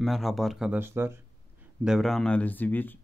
Merhaba arkadaşlar. Devre analizi bir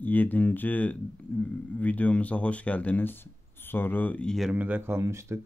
7. videomuza hoş geldiniz. Soru 20'de kalmıştık.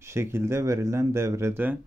Şekilde verilen devrede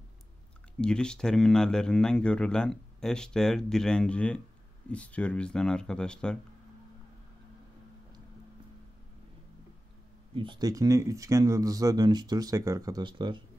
giriş terminallerinden görülen eş değer direnci istiyor bizden arkadaşlar. Üsttekini üçgen yıldıza dönüştürürsek arkadaşlar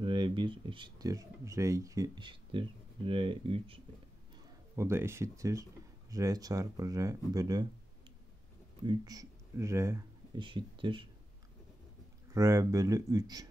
R1 eşittir R2 eşittir R3 o da eşittir R çarpı R bölü 3 R eşittir R bölü 3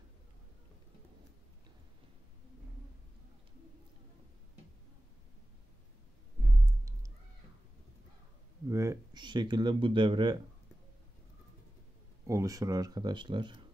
ve şu şekilde bu devre oluşur arkadaşlar.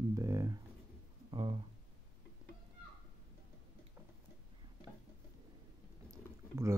B A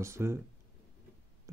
Burası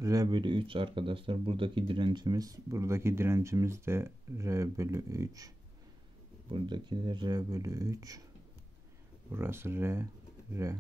R bölü 3 arkadaşlar. Buradaki direncimiz. Buradaki direncimiz de R bölü 3. Buradaki de R bölü 3. Burası R. R.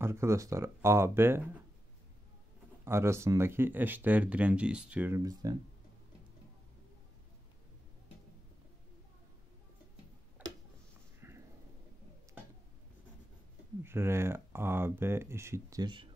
Arkadaşlar AB arasındaki eşdeğer direnci istiyor bizden. RAB eşittir.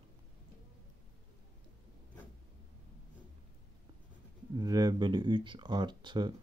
R bölü 3 artı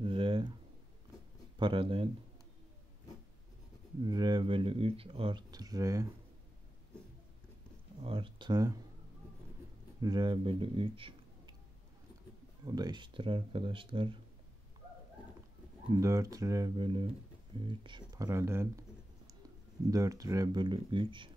R paralel. R bölü 3 artı R artı R bölü 3 o da eşittir arkadaşlar. 4 R bölü 3 paralel 4R bölü 3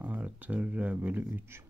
artı R bölü 3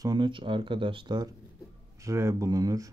sonuç arkadaşlar R bulunur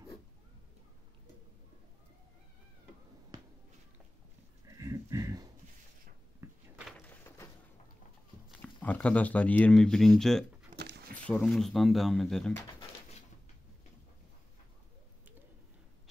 arkadaşlar 21. sorumuzdan devam edelim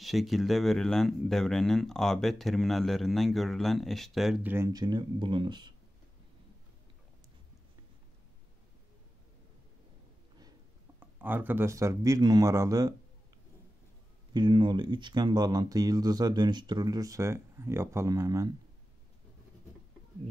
şekilde verilen devrenin AB terminallerinden görülen eşdeğer direncini bulunuz. Arkadaşlar bir numaralı bir nolu üçgen bağlantı yıldıza dönüştürülürse yapalım hemen.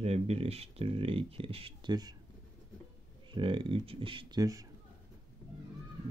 R1 eşittir R2 eşittir R3 eşittir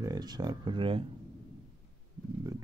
R çarpı R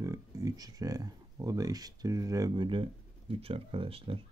bölü 3R o da eşittir R bölü 3 arkadaşlar.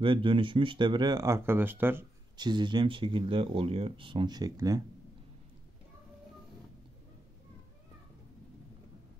Ve dönüşmüş devre arkadaşlar çizeceğim şekilde oluyor son şekli.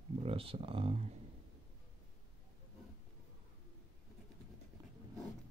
Burası A.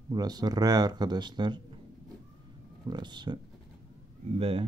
Burası R arkadaşlar. Burası B.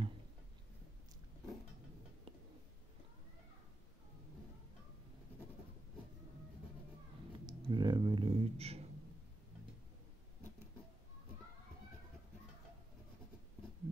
R bölü 3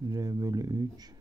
R bölü 3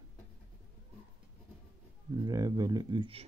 R bölü 3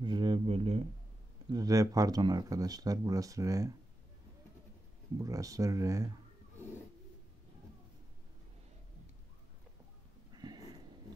R bölü R pardon arkadaşlar burası R burası R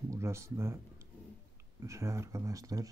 burası da R arkadaşlar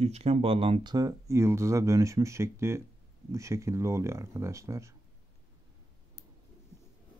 üçgen bağlantı yıldıza dönüşmüş şekli bu şekilde oluyor arkadaşlar.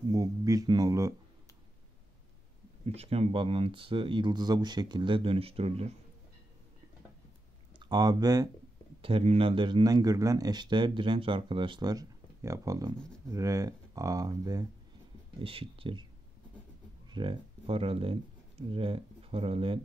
Bu bir nolu üçgen bağlantısı yıldıza bu şekilde dönüştürülür. AB terminallerinden görülen eşdeğer direnç arkadaşlar. Yapalım. R A B eşittir. R paralel. R paralel.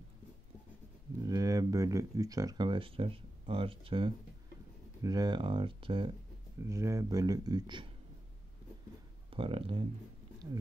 R bölü 3 arkadaşlar. Artı. R artı. R bölü 3 paralel.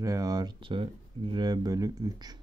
R artı. R bölü 3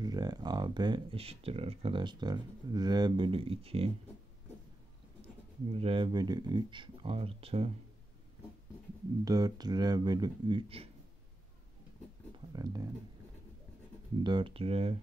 R AB eşittir arkadaşlar. R bölü 2 R bölü 3 artı 4 R bölü 3 paralel 4 R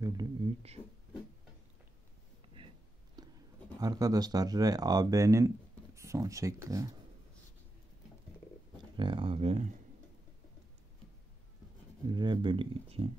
bölü 3 Arkadaşlar RAB'nin son şekli. RAB R bölü 2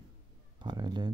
paralel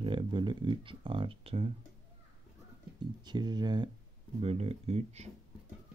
R bölü 3 artı 2R bölü 3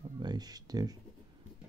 o da eşittir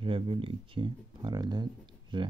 R bölü 2 paralel R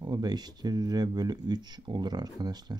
o da eşittir R bölü 3 olur arkadaşlar.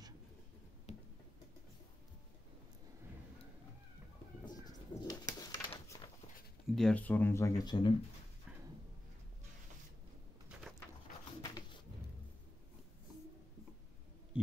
Diğer sorumuza geçelim.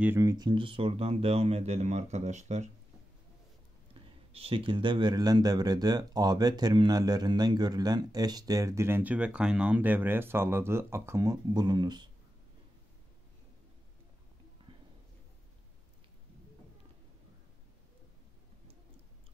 Yirmi ikinci sorudan devam edelim arkadaşlar. Şekilde verilen devrede AB terminallerinden görülen eş değer direnci ve kaynağın devreye sağladığı akımı bulunuz.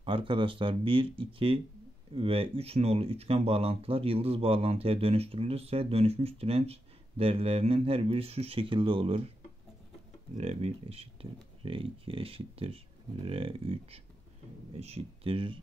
Arkadaşlar 1, 2 ve 3 nolu üçgen bağlantılar yıldız bağlantıya dönüştürülürse dönüşmüş direnç değerlerinin her biri şu şekilde olur. R1 eşittir R2 eşittir R3 eşittir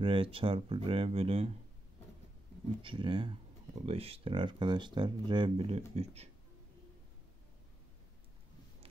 R çarpı R bölü 3R o da eşittir arkadaşlar R bölü 3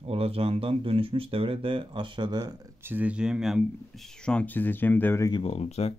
olacağından dönüşmüş devre de aşağıda çizeceğim yani şu an çizeceğim devre gibi olacak.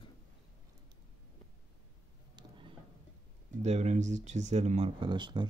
Devremizi çizelim arkadaşlar.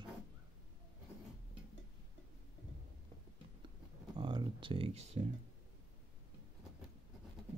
Artı eksi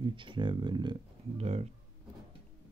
3R bölü 4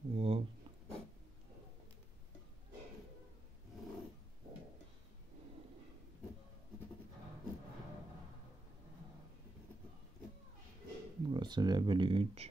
volt. Burası R bölü 3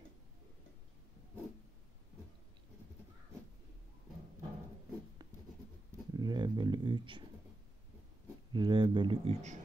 R bölü 3 R bölü 3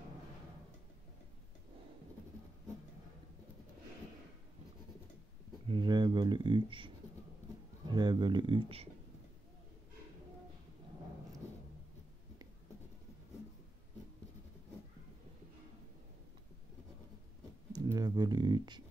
R bölü 3 R bölü 3 R bölü 3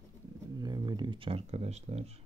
R bölü 3 arkadaşlar.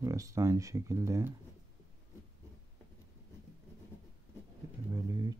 Burası da aynı şekilde R bölü 3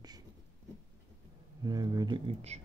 R bölü 3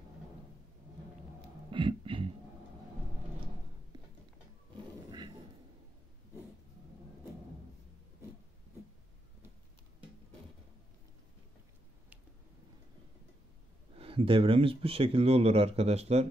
Devremiz bu şekilde olur arkadaşlar.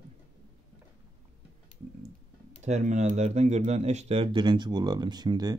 Terminallerden görülen eşdeğer direnci bulalım. Şimdi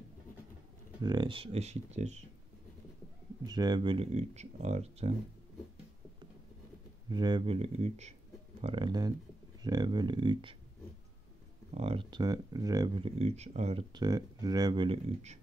R eşittir. R bölü 3 artı R bölü 3 paralel R bölü 3 artı R bölü 3 artı R bölü 3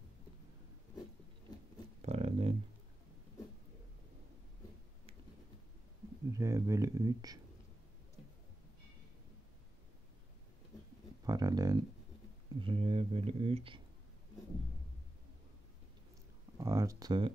paralel R bölü 3 paralel. R bölü 3 artı.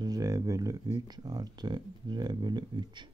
R bölü 3 artı. R bölü 3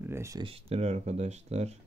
Reş eşittir arkadaşlar.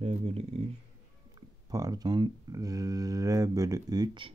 R bölü 3 pardon. R bölü 3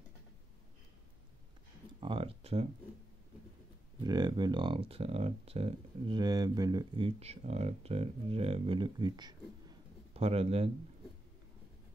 artı R bölü 6 artı R bölü 3 artı R bölü 3 paralel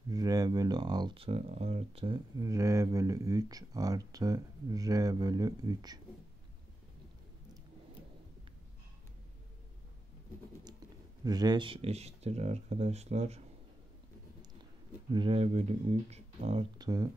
R bölü 6 artı R bölü 3 artı R bölü 3 Reş eşittir arkadaşlar. R bölü 3 artı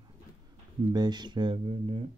5R bölü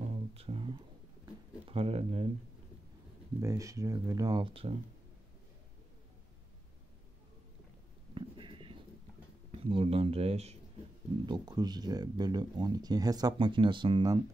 6 paralel 5R bölü 6 buradan R 9R bölü 12 hesap makinesinden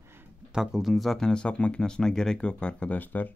takıldığınız zaten hesap makinesine gerek yok arkadaşlar.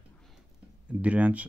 Direnç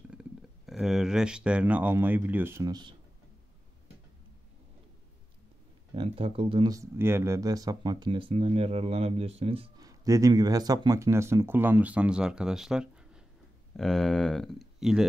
e, reş değerini almayı biliyorsunuz. Yani takıldığınız yerlerde hesap makinesinden yararlanabilirsiniz. Dediğim gibi hesap makinesini kullanırsanız arkadaşlar e, ile,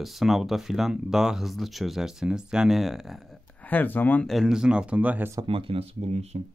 e, sınavda filan daha hızlı çözersiniz. Yani her zaman elinizin altında hesap makinesi bulunsun.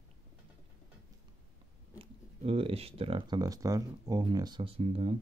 I eşittir arkadaşlar. Ohm yasasından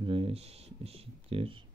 R eşittir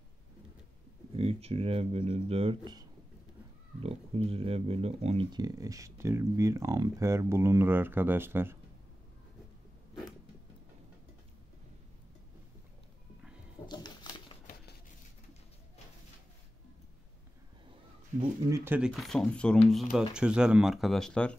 3R bölü 4 9 R bölü 12 eşittir 1 amper bulunur arkadaşlar. Bu ünitedeki son sorumuzu da çözelim arkadaşlar.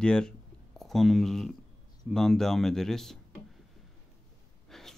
Diğer konumuzdan devam ederiz.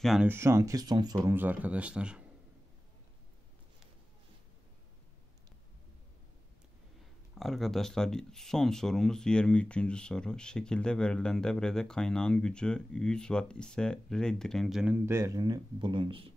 Yani şu anki son sorumuz arkadaşlar. Arkadaşlar son sorumuz 23. soru. Şekilde verilen devrede kaynağın gücü 100 watt ise R direncinin değerini bulunuz.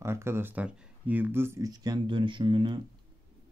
Arkadaşlar yıldız üçgen dönüşümünü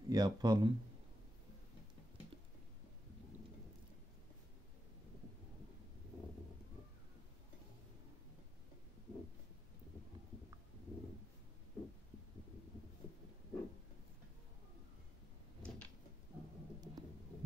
yapalım.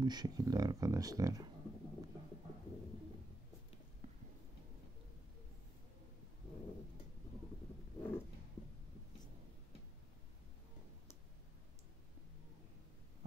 Bu şekilde arkadaşlar.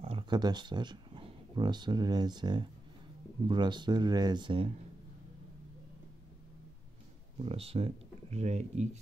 Arkadaşlar burası RZ burası RZ burası RX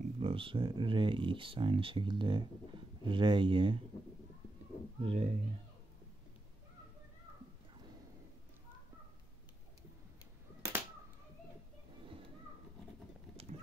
burası RX aynı şekilde RY RY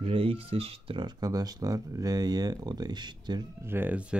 Rx eşittir arkadaşlar. Ry o da eşittir. Rz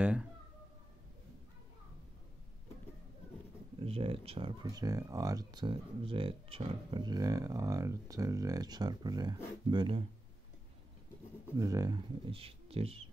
R çarpı R artı R çarpı R artı R çarpı R bölü R eşittir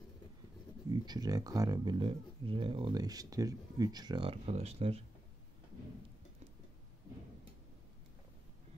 3R kare bölü R o da eşittir 3R arkadaşlar.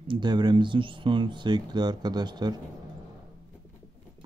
Devremizin son şekli arkadaşlar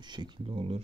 şekilde olur.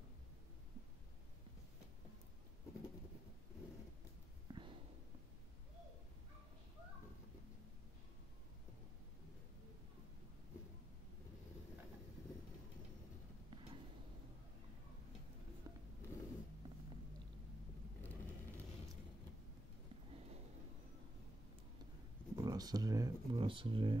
Burası R, burası R.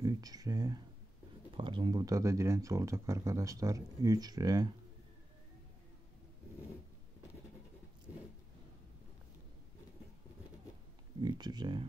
Üç R. Pardon burada da direnç olacak arkadaşlar. 3 R. Üç R.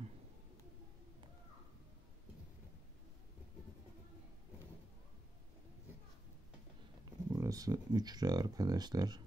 Burası 3 R arkadaşlar.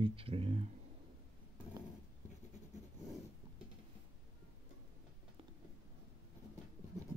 3 liraya.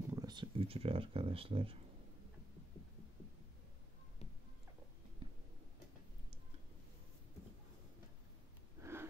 Burası 3 lira arkadaşlar.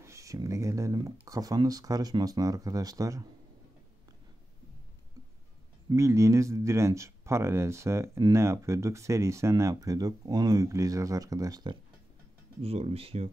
Şimdi gelelim kafanız karışmasın arkadaşlar. Bildiğiniz direnç paralelse ne yapıyorduk? Seri ise ne yapıyorduk? Onu uygulayacağız arkadaşlar. Zor bir şey yok.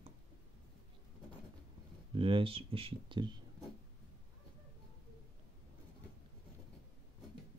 Reş eşittir.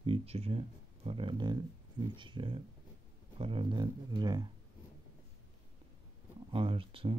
hücre paralel hücre paralel R artı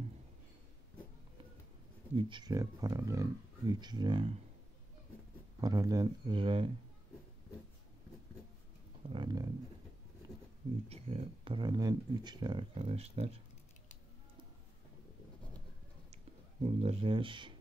hücre paralel hücre paralel R paralel hücre paralel hücre arkadaşlar. Burada reş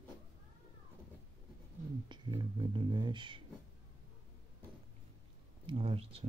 hücre bölü 5 artı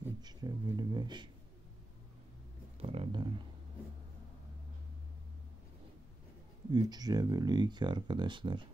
hücre bölü 5 paralel hücre bölü 2 arkadaşlar.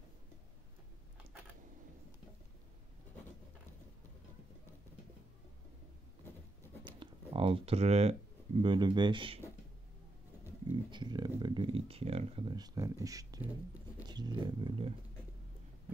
Altı r bölü 5 3 r bölü 2 arkadaşlar. Eşittir. 2 r bölü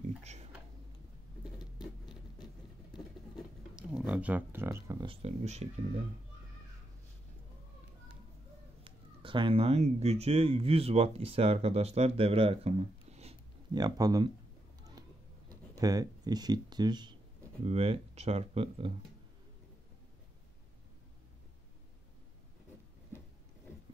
3 olacaktır arkadaşlar. Bu şekilde. Kaynağın gücü 100 watt ise arkadaşlar devre akımı. Yapalım. P eşittir V çarpı I.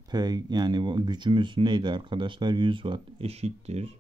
P yani gücümüz neydi arkadaşlar? 100 watt eşittir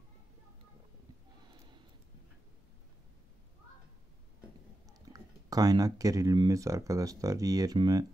kaynak gerilimimiz arkadaşlar 20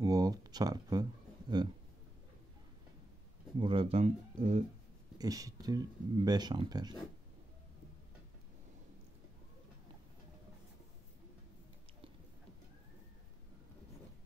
volt çarpı I. Buradan I eşittir 5 amper.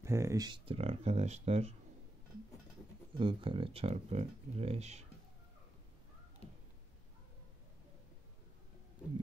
P eşittir arkadaşlar. I kare çarpı reş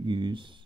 100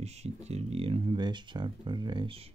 eşittir 25 çarpı reş.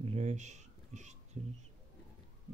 Reş eşittir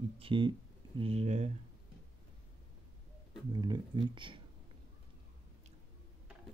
2 r bölü 3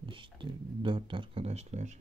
eşittir 4 arkadaşlar.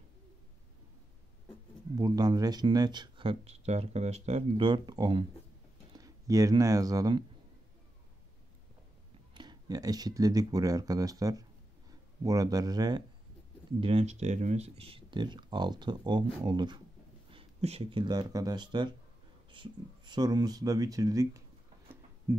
Buradan reş ne çıktı arkadaşlar? 4 ohm. Yerine yazalım. Ya eşitledik buraya arkadaşlar. Burada R direnç değerimiz eşittir 6 ohm olur. Bu şekilde arkadaşlar sorumuzu da bitirdik.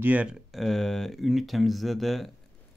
Diğer e, ünitemize de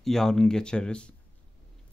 yarın geçeriz.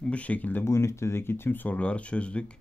Bu şekilde bu ünitedeki tüm soruları çözdük.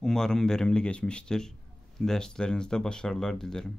Umarım verimli geçmiştir. Derslerinizde başarılar dilerim.